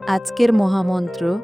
আজকের মহামন্ত্র,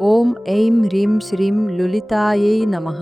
ওম এইম হ্রিম শ্রীম ললিতায়েই নমঃ।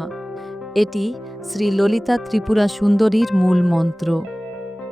এটি শ্রী ললিতা ত্রিপুরা সুন্দরীর মূল মন্ত্র।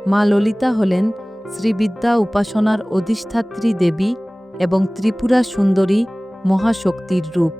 মা ললিতা হলেন শ্রীবিদ্যা উপাসনার অধিষ্ঠাত্রী দেবী এবং ত্রিপুরা সুন্দরী মহাশক্তির রূপ।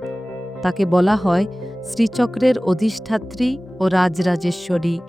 তাকে বলা হয় শ্রীচক্রের অধিষ্ঠাত্রী ও রাজরাজেশ্বরী,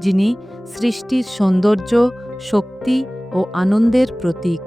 যিনি সৃষ্টির সৌন্দর্য, শক্তি ও আনন্দের প্রতীক।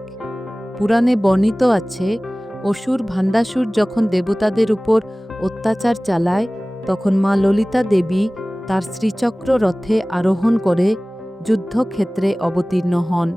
পুরাণে বর্ণিত আছে, অসুর ভান্ডাসুর যখন দেবতাদের উপর অত্যাচার চালায়, তখন মা ললিতা দেবী তার শ্রীচক্র রথে আরোহণ করে যুদ্ধক্ষেত্রে অবতীর্ণ হন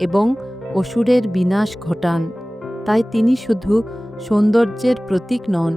এবং অসুরের বিনাশ ঘটান। তাই তিনি শুধু সৌন্দর্যের প্রতীক নন,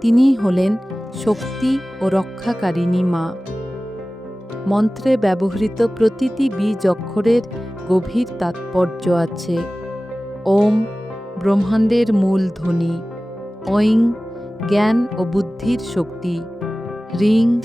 তিনিই হলেন শক্তি ও রক্ষাকারিণী মা। মন্ত্রে ব্যবহৃত প্রতিটি বীজ অক্ষরের গভীর তাৎপর্য আছে। ওম ব্রহ্মাণ্ডের মূল ধ্বনি ঐং জ্ঞান ও বুদ্ধির শক্তি রিং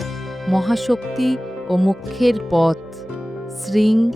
মহাশক্তি ও মুখ্যের পথ, শ্রিং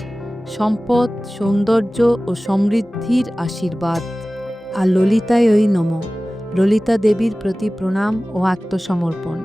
সম্পদ, সৌন্দর্য ও সমৃদ্ধির আশীর্বাদ। আর ললিতায় ওই নম, ললিতা দেবীর প্রতি প্রণাম ও আত্মসমর্পণ।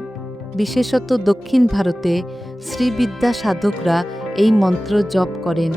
বিশেষত দক্ষিণ ভারতে শ্রীবিদ্যা সাধকরা এই মন্ত্র জপ করেন।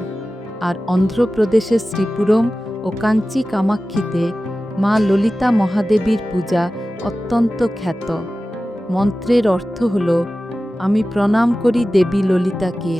আর অন্ধ্রপ্রদেশের শ্রীপুরম ও কাঞ্চি কামাক্ষীতে মা ললিতা মহাদেবীর পূজা অত্যন্ত খ্যাত। মন্ত্রের অর্থ হল, আমি প্রণাম করি দেবী ললিতাকে,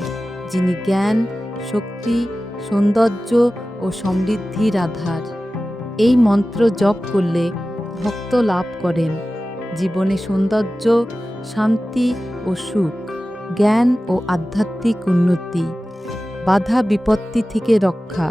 যিনি জ্ঞান, শক্তি, সৌন্দর্য ও সমৃদ্ধির আধার এই মন্ত্র জপ করলে ভক্ত লাভ করেন। জীবনে সৌন্দর্য, শান্তি ও সুখ, জ্ঞান ও আধ্যাত্মিক উন্নতি, বাধা বিপত্তি থেকে রক্ষা।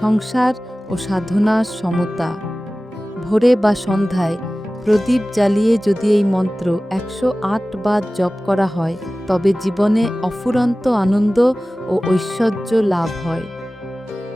সংসার ও সাধনার সমতা। ভোরে বা সন্ধ্যায় প্রদীপ জ্বালিয়ে যদি এই মন্ত্র একশো আট বার জপ করা হয়, তবে জীবনে অফুরন্ত আনন্দ ও ঐশ্বর্য লাভ হয়।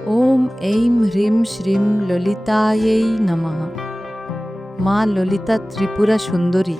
ওম এইম হ্রিম শ্রীম ললিতায়েই নমঃ। মা ললিতা ত্রিপুরা সুন্দরী,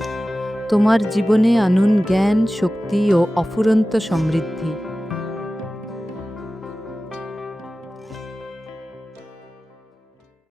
তোমার জীবনে আনুন জ্ঞান, শক্তি ও অফুরন্ত সমৃদ্ধি।